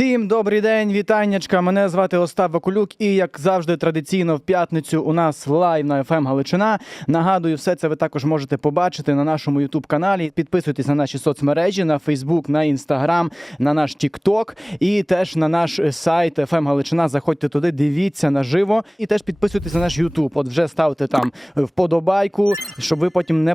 Всім добрий день, вітаннячка. Мене звати Остап Вакулюк, і як завжди, традиційно в п'ятницю у нас лайв на FM Галичина. Нагадую, все це ви також можете побачити на нашому youtube каналі. Підписуйтесь на наші соцмережі, на Facebook, на Instagram, на наш TikTok і теж на наш сайт FM Галичина. Заходьте туди, дивіться наживо. І теж підписуйтесь на наш YouTube. От вже ставте там вподобайку, щоб ви потім не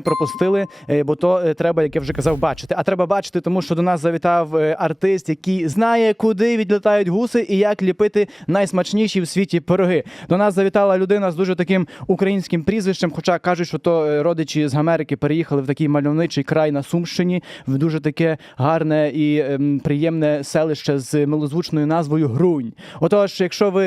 пропустили, е, бо то е, треба, як я вже казав, бачити. А треба бачити, тому що до нас завітав е, артист, який знає, куди відлітають гуси і як ліпити найсмачніші в світі пироги. До нас завітала людина з дуже таким українським прізвищем, хоча кажуть, що то е, родичі з Америки переїхали в такий мальовничий край на Сумщині, в дуже таке гарне і ем, приємне селище з милозвучною назвою Грунь. Отож, якщо ви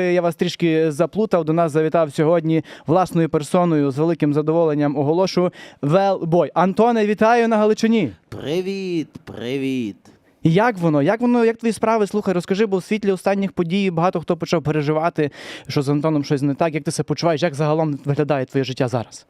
я вас трішки заплутав, до нас завітав сьогодні власною персоною з великим задоволенням оголошую Велбой. Антоне, вітаю на Галичині. Привіт, привіт. Як воно? Як воно, як твої справи? Слухай, розкажи, бо в світлі останніх подій багато хто почав переживати, що з Антоном щось не так. Як ти себе почуваєш? Як загалом виглядає твоє життя зараз?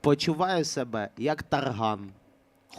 Почуваю себе як тарган.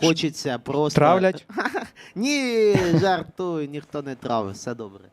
Хочеться просто. Травлять? Ні, жартую, ніхто не травить, все добре.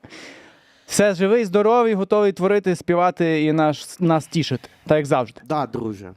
Все живий, здоровий, готовий творити, співати і наш, нас тішити, так як завжди. Да, друже.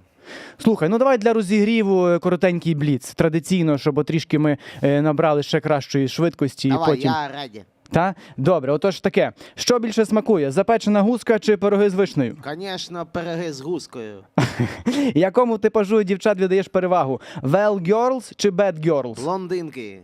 Слухай, ну давай для розігріву е, коротенький бліц. Традиційно, щоб трішки ми е, набрали ще кращої швидкості Давай, і потім. я раді. Та? Добре, отож таке. Що більше смакує? Запечена гуска чи пироги з вишнею? Звісно, пироги з гускою. Якому типажу дівчат віддаєш перевагу? Well girls чи bad girls? Блондинки.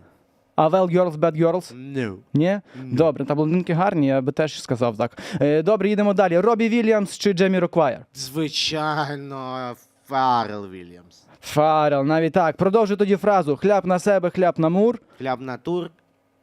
А well girls, bad girls? No. Ні? Добре, та блондинки гарні, я би теж сказав так. Е, Добре, їдемо далі. Робі Вільямс чи Джемі Роквайер? Звичайно, Фаррел Вільямс. Фарел, навіть так. Продовжуй тоді фразу: хляб на себе, хляб на мур. Хляб на тур.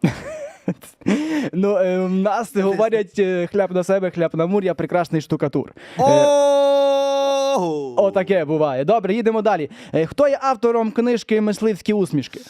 Ну, е, в нас говорять е, хляб на себе, хляб на мур, я прекрасний штукатур. Е, Отаке буває. Добре, їдемо далі. Е, Хто є автором книжки Мисливські усмішки?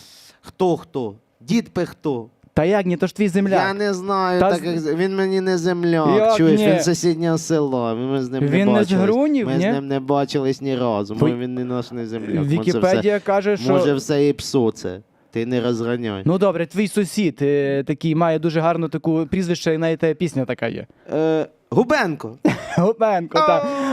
Хто хто? Дід Пехто. Та як ні, то ж твій земляк. Я не знаю, Та так з- як з- він мені не земляк. Як Чуєш, ні? він з сусіднього села. Ми з ним Він не не з бачились. Грунів, Ми ні? з ним не бачились ні разу. Може, він не наш не земляк. Вікіпедія каже, все, що. може все і псу це. Ти не розганяй. Ну добре, твій сусід е, такий має дуже гарну таку прізвище, і навіть та пісня така є. Е, Губенко. Гупенко, так.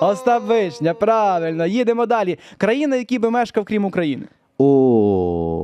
Остап Вишня, правильно. Їдемо далі. Країна, який би мешкав, крім України. О.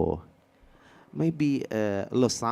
Maybe е, Лос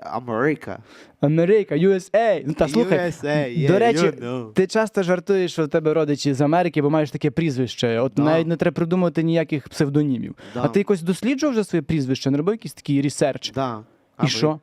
Америка. Америка, USA. Ну та слухай. USA, yeah, До речі, you know. ти часто жартуєш, що в тебе родичі з Америки, бо маєш таке прізвище. От Да. навіть не треба придумувати ніяких псевдонімів. Да. А ти якось досліджував вже своє прізвище, не робив якийсь такий ресерч? Да. А І ви? що?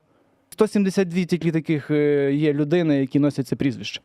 172 тільки таких е, є людини, які носять це прізвище.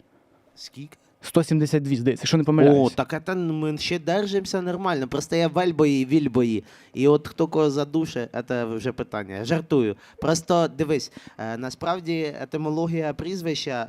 Скільки? 172, здається, якщо не помиляюсь. О, так це ми ще держимося нормально. Просто я вельбої вільбої. І от хто кого задуше, це вже питання. Жартую. Просто дивись, е, насправді етимологія прізвища.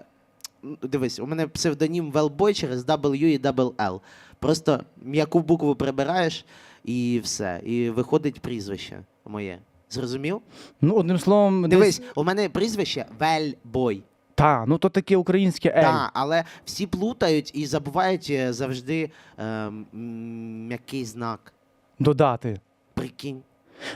Дивись, у мене псевдонім Велбой через W і L. Просто м'яку букву прибираєш і все. І виходить прізвище моє. Зрозумів? Ну, одним словом, Дивись, десь... у мене прізвище Вельбой. Та, ну то таке українське Ель. Так, але всі плутають і забувають е, завжди е, м'який знак. Додати. Прикинь.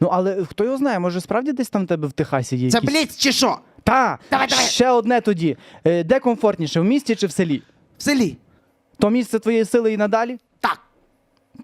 Ну, але хто його знає, може справді десь там в тебе в Техасі є Це якісь... бліц чи що? Та! Давай, давай. Ще одне тоді. Е, Де комфортніше, в місті чи в селі? В селі. То місце твоєї сили і надалі? Так.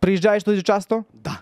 Приїжджаєш туди часто? Да.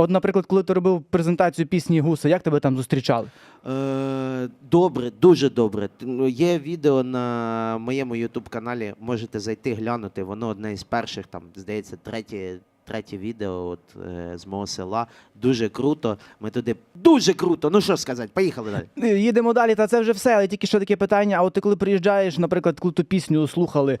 От, наприклад, коли ти робив презентацію пісні Гуса, як тебе там зустрічали? Е, добре, дуже добре. Ну, Є відео на моєму ютуб каналі. Можете зайти глянути. Воно одне із перших, там, здається, третє. Третє відео от, е, з мого села. Дуже круто. Ми туди дуже круто. Ну що сказати, поїхали далі. Е, Їдемо далі, та це вже все. Але тільки ще таке питання. А от ти коли приїжджаєш, наприклад, коли ту пісню слухали,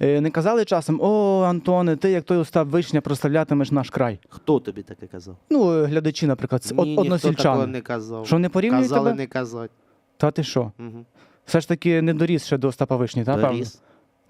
е, не казали часом: О, Антоне, ти як той Остап Вишня прославлятимеш наш край. Хто тобі таке казав? Ну, е, глядачі, наприклад, з- Ні, од- ніхто такого не казав. Що не порівнюють Казали тебе? не казати. Та ти що? Угу. Все ж таки не доріс ще до Остапа Вишні, та певно? Доріс.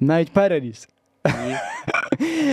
Навіть переріс. Ні.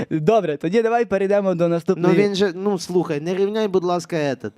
Добре, тоді давай перейдемо до Ну наступної. він же, ну слухай, не рівняй, будь ласка, этот.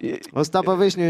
І- Остапа Вишню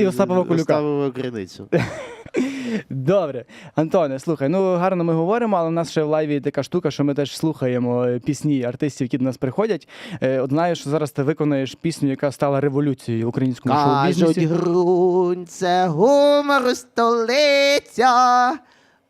І Остапа Вакулюка. Остапа Криницю. Добре. Антоне, слухай, ну гарно ми говоримо, але в нас ще в лайві така штука, що ми теж слухаємо е, пісні артистів, які до нас приходять. Е, От знаєш, що зараз ти виконаєш пісню, яка стала революцією в українському шоу-бізнесі. грунь це гумор столиця,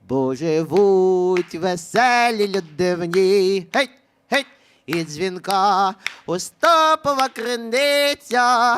бо живуть веселі люди в ній. Гей, гей! І дзвінка Остапова криниця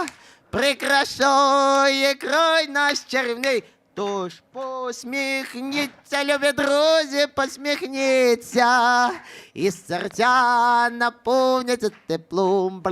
прикрашає край наш чарівний. Тож посміхніться, любі друзі, посміхніться, і серця наповняться теплом.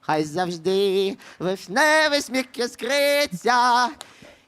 Хай завжди вишневий сміх іскриться,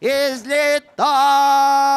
і злітає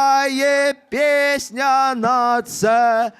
пісня на це.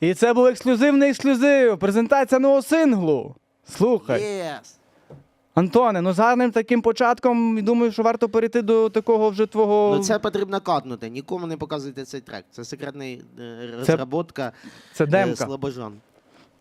І це був ексклюзивний ексклюзив. Презентація нового синглу. Слухай. Yes. Антоне, ну з гарним таким початком, думаю, що варто перейти до такого вже твого. Ну це потрібно катнути. Нікому не показуйте цей трек. Це секретний е, розработка Це е, демка. Слобожан.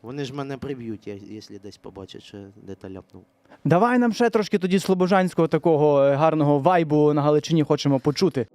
Вони ж мене приб'ють, я- якщо десь побачать, що де та ляпнув. Давай нам ще трошки тоді слобожанського такого е, гарного вайбу на Галичині хочемо почути.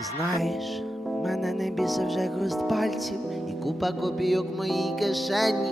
Знаєш, мене не бісить вже хруст пальців і купа копійок в моїй кишені.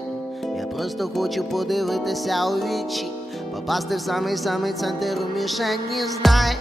Я просто хочу подивитися у вічі, попасти в самий самий центр у мішені. Знаєш,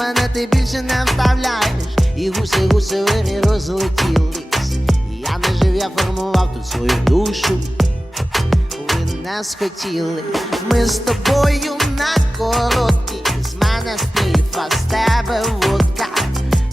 мене ти більше не вставляєш, і гуси гуси розлетілись. Я не жив, я формував тут свою душу. Ви не схотіли, ми з тобою на короткі, з мене стріфа, з тебе водка.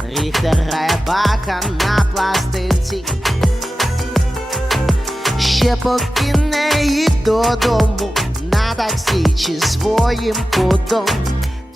Ріхтер грає баха на пластинці. Ще поки не їдь додому на таксі чи своїм ходом.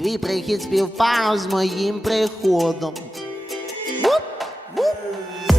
Твій прихід співпав з моїм приходом.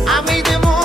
А ми йдемо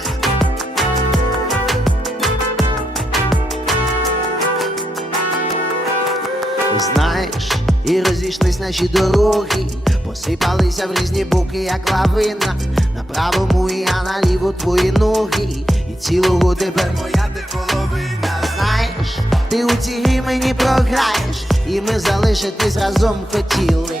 Знаєш, і розійшлись наші дороги, посипалися в різні боки, як лавина. На правому і я на ліву твої ноги. І цілого тепер моя ти половина. Знаєш, ти у цій грі мені програєш, і ми залишитись разом хотіли.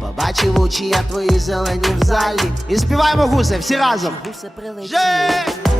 Побачив очі я твої зелені в залі. І співаємо гуси всі разом. Гуси прилетіли.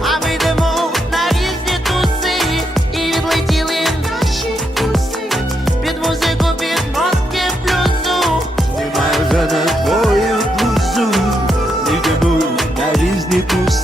А ми йдемо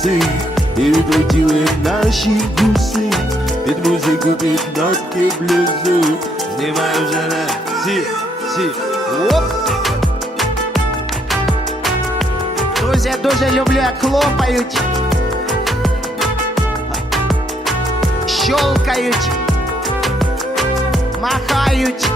різні туси І відлетіли наші гуси Під музику, під нотки блюзу Знімаю вже на всі, всі Оп. Друзі, я дуже люблю, як хлопають, щолкають, махають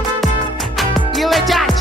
і летять.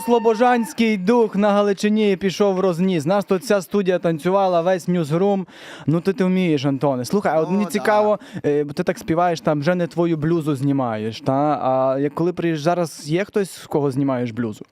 Слобожанський дух на Галичині пішов в розніс. Нас тут вся студія танцювала, весь ньюзрум. Ну ти ти вмієш, Антоне. Слухай, а от Ну, мені цікаво, е, бо ти так співаєш, там вже не твою блюзу знімаєш. Та? А як коли приїжджаєш, зараз є хтось, з кого знімаєш блюзу?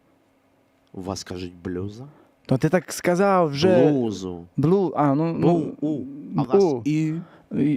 У вас кажуть блюза? То ти так сказав вже. Блузу. Блу, а, ну, ну, у. А у вас і.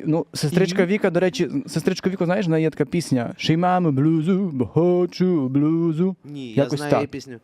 Ну, сестричка Віка, до речі, сестричка Віку, знаєш, в неї є така пісня мами блюзу, бо хочу блюзу. Ні, я Якось знаю так. її пісню.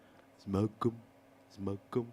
з маком, з маком.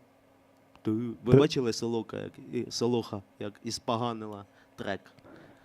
Ви бачили Солоха, як, і- Солоха, як іспоганила трек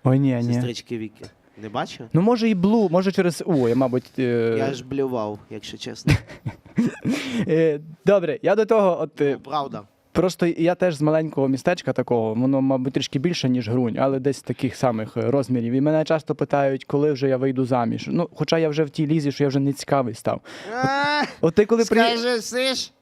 Ой, ні, ні. сестрички Віки? Не бачив? Ну, може, і блу, може через. О, я, мабуть. е, Я ж блював, якщо чесно. е, Добре, я до того, от. е, Ну, Правда. Просто я теж з маленького містечка такого, воно, мабуть, трішки більше, ніж грунь, але десь таких самих е, розмірів. І мене часто питають, коли вже я вийду заміж. Ну, хоча я вже в тій лізі, що я вже не цікавий став. От ти коли, при... Скажи, сиш,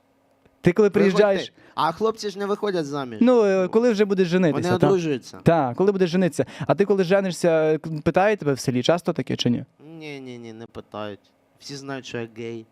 ти коли приїжджаєш, виходьте. А хлопці ж не виходять заміж. ну е, коли вже будеш Вони женитися, так? одружуються. Так, коли будеш женитися. А ти коли женишся, е, питають тебе в селі, часто таке чи ні? Ні, ні, ні, не питають. Всі знають, що я гей.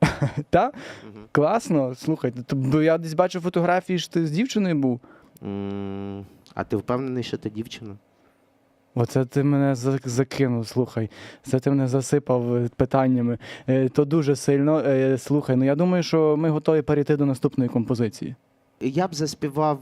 Так? Мгм. Класно, слухай, бо я десь бачу фотографії, що ти з дівчиною був. А ти впевнений, що ти дівчина? Оце ти мене закинув, слухай. Це ти мене засипав е, питаннями. Е, То дуже сильно. Е, Слухай, ну я думаю, що ми готові перейти до наступної композиції. Я б заспівав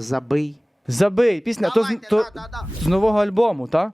Забий. Забий, пісня Давайте, то да, да, да. з нового альбому, так?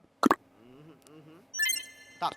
Так.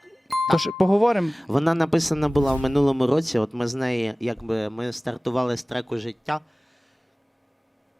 Тож поговоримо. Вона написана була в минулому році. От ми з неї, якби ми стартували з треку життя,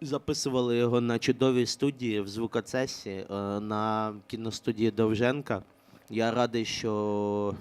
записували його на чудовій студії в звукоцесі е, на кіностудії Довженка. Я радий, що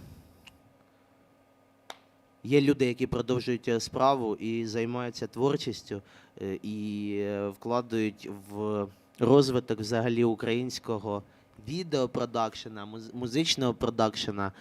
є люди, які продовжують е, справу і займаються творчістю, е, і вкладають в розвиток взагалі українського відеопродакшена, муз- музичного продакшена.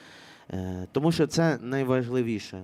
Е, Тому що це найважливіше.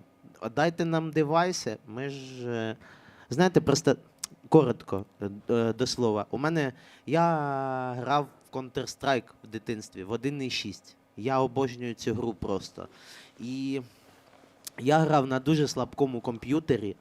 Дайте нам девайси. Ми ж е, знаєте, просто коротко е, до слова. У мене я грав в Counter-Strike в дитинстві в 1.6. Я обожнюю цю гру просто. І я грав на дуже слабкому комп'ютері.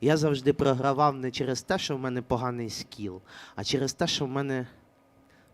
Я завжди програвав не через те, що в мене поганий скіл, а через те, що в мене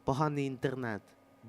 поганий інтернет.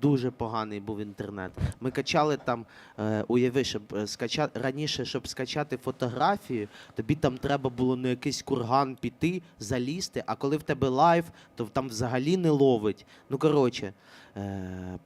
Дуже поганий був інтернет. Ми качали там, е, уяви, щоб е, скачати раніше, щоб скачати фотографію, тобі там треба було на якийсь курган піти, залізти, а коли в тебе лайв, то там взагалі не ловить. Ну коротше, е,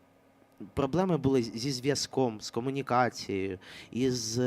проблеми були зі зв'язком, з комунікацією, із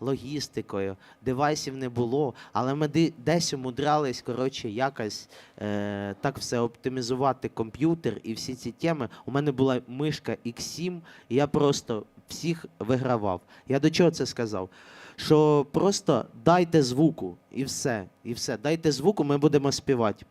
логістикою. Девайсів не було, але ми десь умудрялись, коротше, якось е, так все оптимізувати комп'ютер і всі ці теми. У мене була мишка X7, і я просто всіх вигравав. Я до чого це сказав? Що просто дайте звуку, і все. І все. Дайте звуку, ми будемо співати.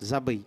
Забий.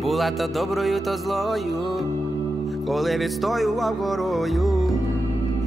Була то доброю, то злою, коли відстоював горою,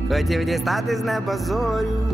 хотів дістати з неба зорю,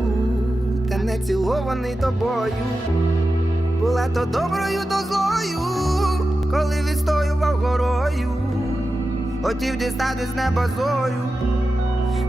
та не цілований тобою. Була то доброю, то злою, коли відстоював горою, хотів дістати з неба зорю,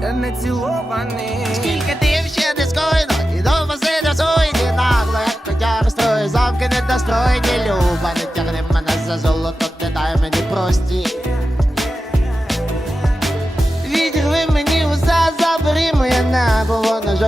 та не цілований. Скільки дівчин скойно, і довго сида сойді нагло, як котя розстрою, замки недостроєні, люба, не тягни мене за золото, не дай мені прості.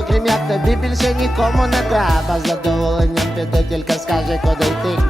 Окрім як тобі більше нікому не треба. З Задоволенням піду, тільки скажи, куди йти.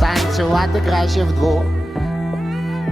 Танцювати краще вдвох,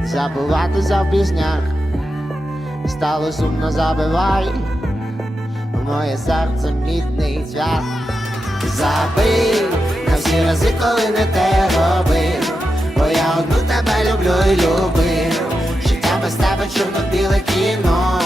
забуватися в піснях. Стало сумно забивай Моє серце мідний цвях Забий на всі рази, коли не те робив Бо я одну тебе люблю і любив без тебе чорно-біле кіно.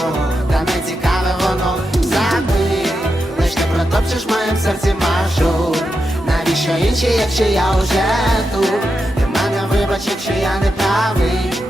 Та не цікаве воно. Забий Лиш ти протопчеш в серці маршрут Навіщо інші, якщо я вже тут? Ти мене вибач, якщо я не правий.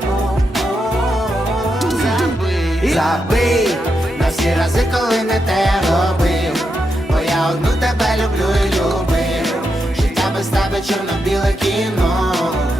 Забий, забий. На всі рази, коли не те робив. Бо я одну тебе люблю і любив. Життя без тебе чорно-біле кіно,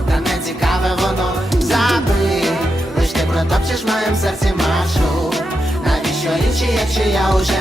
та не цікаве воно. Протопчеш в моєму серці маршрут. Навіщо інші, якщо я уже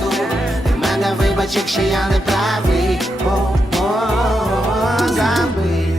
тут? Ти мене вибач, якщо я не правий. О-о-о, Забий.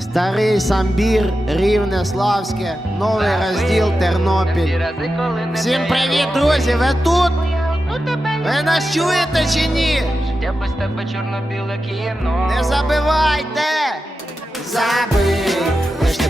Старий самбір, рівне Славське, новий розділ Тернопіль. Всім привіт, друзі! Ви тут? Ви нас чуєте чи ні? Життя без тебе чорно-біле кіно. Не забивайте! Забий,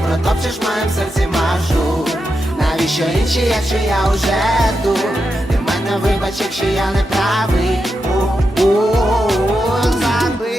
протопчеш в моєму серці маршу Навіщо інші, якщо я уже тут? Ти в мене вибач, якщо я не правий У-у-у, Забий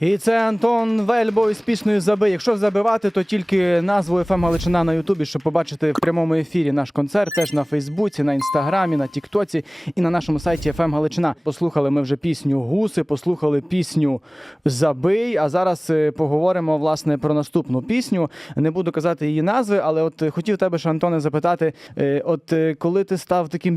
І це Антон Вельбой з піснею Забий. Якщо забивати, то тільки назву «ФМ Галичина на Ютубі, щоб побачити в прямому ефірі наш концерт, теж на Фейсбуці, на інстаграмі, на Тіктоці і на нашому сайті «ФМ Галичина. Послухали ми вже пісню Гуси, послухали пісню Забий. А зараз е, поговоримо власне про наступну пісню. Не буду казати її назви, але от е, хотів тебе, ще, Антоне, запитати: е, от коли ти став таким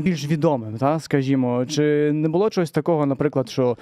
більш відомим, та скажімо, чи не було чогось такого, наприклад, що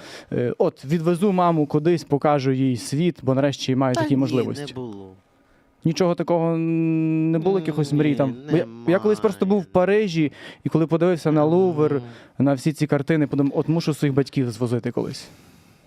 от відвезу маму кудись, покажу їй світ, бо нарешті маю такі ні, можливості. не було. Нічого такого не було, якихось мрій там. Бо Я, я колись просто був в Парижі, і коли подивився на Лувр, на всі ці картини, подумав, от мушу своїх батьків звозити колись.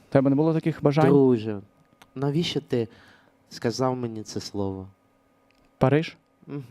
Тебе не було таких бажань? Друже, навіщо ти сказав мені це слово? Париж? Угу,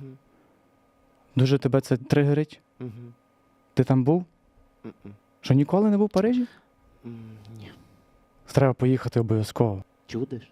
Дуже тебе це тригерить? угу, Ти там був? Що ніколи не був в Парижі? Ні. Треба поїхати обов'язково. Чудиш?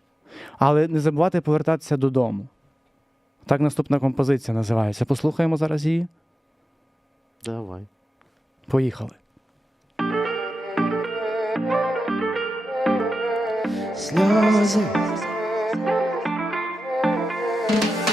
Але не забувати повертатися додому. Так наступна композиція називається. Послухаємо зараз її. Давай. Поїхали. Сльози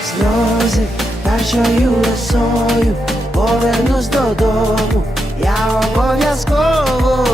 Сльози першою росою Повернусь додому Я обов'язково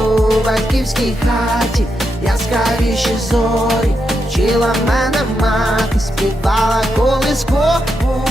у батьківській хаті Яскравіші зорі Вчила мене мати Співала колискову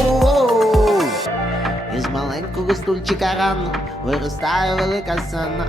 із маленького стульчика рано виростає велика сцена,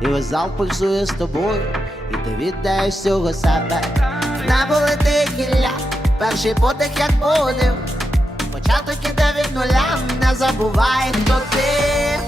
і весь зал пульсує з тобою, і ти віддаєш всього себе. Не полетить гілля, перший подих як подив. Початок іде від нуля, не забувай, хто ти.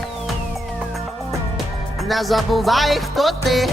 Не забувай, хто ти,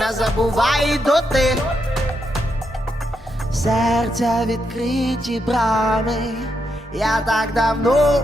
не забувай доти. Серця відкриті брами, я так давно.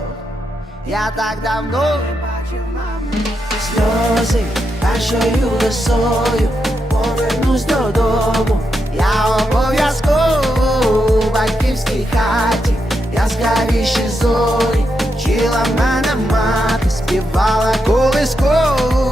Я так давно не бачив мами. Сльози першою росою Повернусь додому. Я обов'язково у батьківській хаті. Яскравіші зорі Вчила мене мати. Співала колискову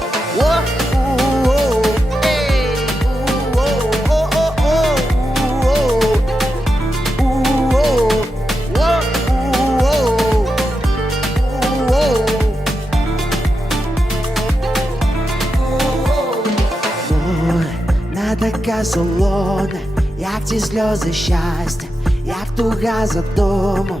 таке солоне, як ті сльози щастя, як туга за домом.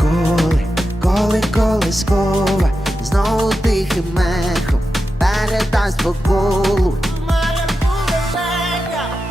Коли, коли колискова, знову тихим мехом передасть по.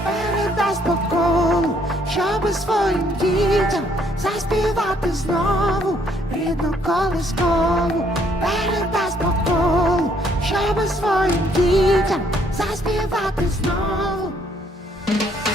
Передасть по колу, щоби своїм дітям заспівати знову рідну колискову. Передасть по колу, щоби своїм дітям заспівати знову.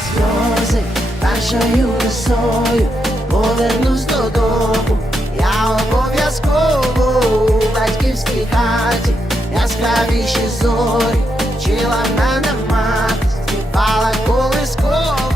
Сльози першою весою, повернусь додому. Я обов'язково у батьківській хаті, яскравіші зорі, вчила мене мати, співала колискову.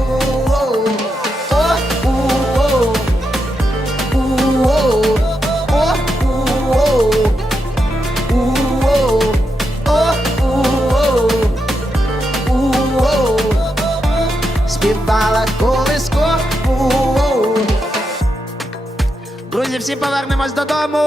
Друзі, всі повернемось додому.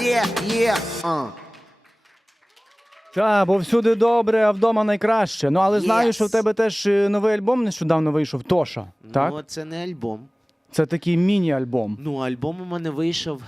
Є, є. Та, бо всюди добре, а вдома найкраще. Ну, але знаю, Yes. що в тебе теж е, новий альбом нещодавно вийшов Тоша. Так? Ну, це не альбом. Це такий міні-альбом. Ну, альбом у мене вийшов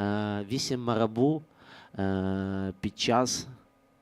е, «Вісім марабу е, під час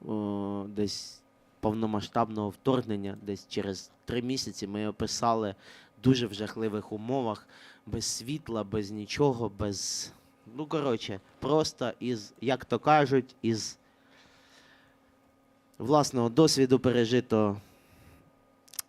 о, десь повномасштабного вторгнення, десь через три місяці ми його писали дуже в жахливих умовах, без світла, без нічого, без. Ну, коротше, просто із, як то кажуть, із власного досвіду пережито.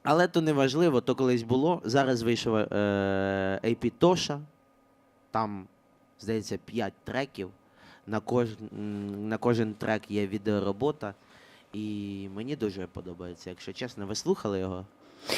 Але то не важливо, то колись було. Зараз вийшов е, AP Тоша. Там, здається, 5 треків. На, кож, на кожен трек є відеоробота. І мені дуже подобається, якщо чесно. Ви слухали його?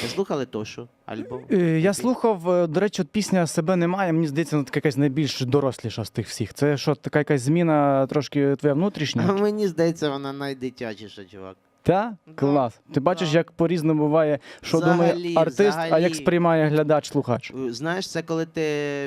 Ви слухали Тошу альбом? Е, Я слухав, е, до речі, от пісня себе немає. Мені здається, вона така якась найбільш доросліша з тих всіх. Це що, така якась зміна трошки твоя А внутрішня? мені здається, вона найдитячіша, чувак. Та? Да, Клас. Ти бачиш, да. як по-різному буває, що Взагалі, думає артист, а як сприймає глядач, слухач. Е, Знаєш, це коли ти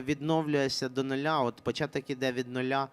відновлюєшся до нуля, от початок іде від нуля.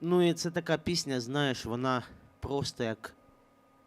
Ну і це така пісня, знаєш, вона просто як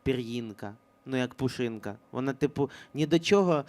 пір'їнка, ну як пушинка. Вона, типу, ні до чого.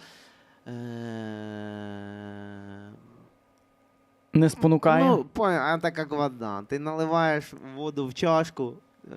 Е- Не спонукає. Ну, понял, это как вода. Ты наливаешь воду в чашку,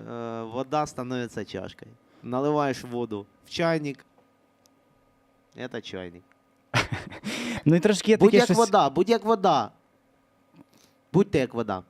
э, вода становится чашкой. Наливаешь воду в чайник, это чайник. Ну і трошки є будь таке як щось. вода, будь як вода. Будьте як вода.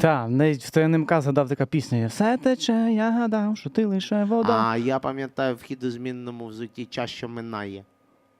Та, навіть в ТНМК згадав така пісня. Все тече, я гадав, що ти лише вода. А я пам'ятаю, вхід у змінному взутті час, що минає.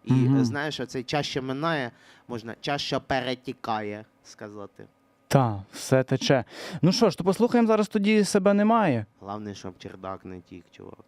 І Мгм. знаєш, оцей час, що минає, можна час, що перетікає, сказати. Та, все тече. Ну що ж, то послухаємо зараз тоді себе немає. Головне, щоб чердак не тік, чувак.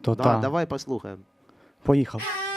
То Да, та, давай послухаємо. поїхав.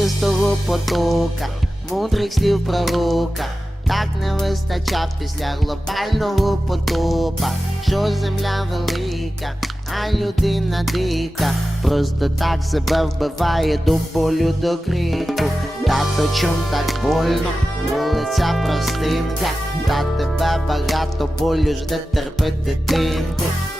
Чистого потока, мудрих слів пророка, так не вистачав після глобального потопа, що земля велика, а людина дика, просто так себе вбиває до болю до крику. Тато чом так больно, вулиця простинка, та тебе багато болю жде терпи дитинку.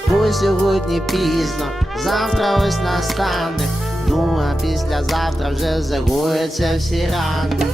Бо сьогодні пізно, завтра ось настане. Ну а післязавтра вже загояться всі рани.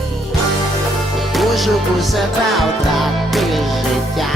Пошуку себе втрати життя.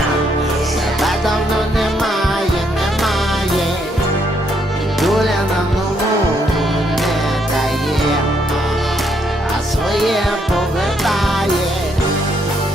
Себе давно немає, немає. І доля нам нового не дає, а своє повертає.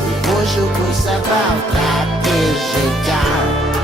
У пошуку себе втрати життя.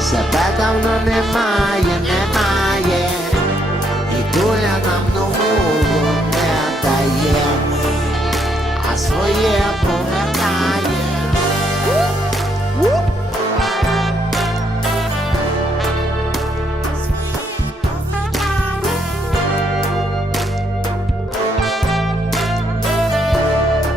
Себе давно немає, немає. Доля нам нового не дає, а своє повертає.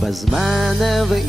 Без мене ви,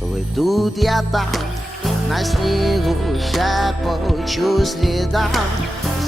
ви тут, я там, на снігу ще почу слідам.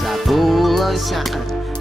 Забулося,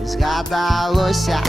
згадалося,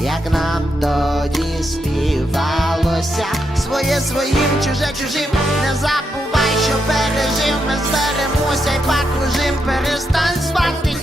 як нам тоді співалося. Своє своїм, чуже чужим, не забувай, що пережив, ми зберемося й покружим, перестань спати.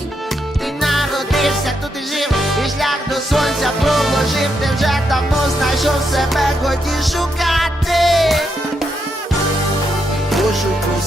Ти народився, тут і жив, і шлях до сонця проложив, ти вже давно знайшов себе, годі шукати.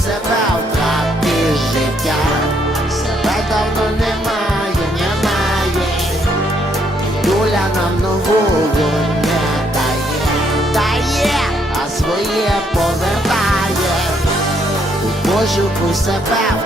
Себе втрати життя, себе давно немає, немає, доля нам нового не дає, дає, а своє повертає. У пошуку себе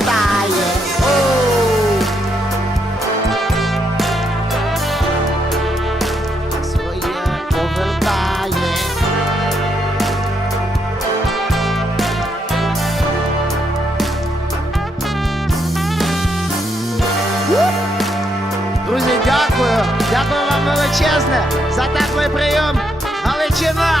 Друзі, дякую. Дякую вам величезне за теплий прийом. Галичина.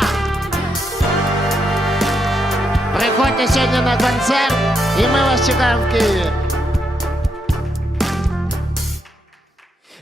Приходьте сьогодні на концерт, і ми вас чекаємо в Києві.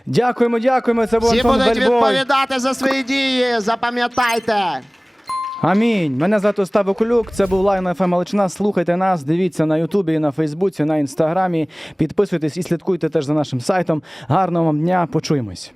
Дякуємо, дякуємо. Це був Всі Антон будуть Бальбой. відповідати за свої дії. Запам'ятайте. Амінь. Мене звати Остап Окулюк. Це був Лайн ФМ Галичина. Слухайте нас, дивіться на Ютубі, на Фейсбуці, на інстаграмі. Підписуйтесь і слідкуйте теж за нашим сайтом. Гарного вам дня. Почуємось.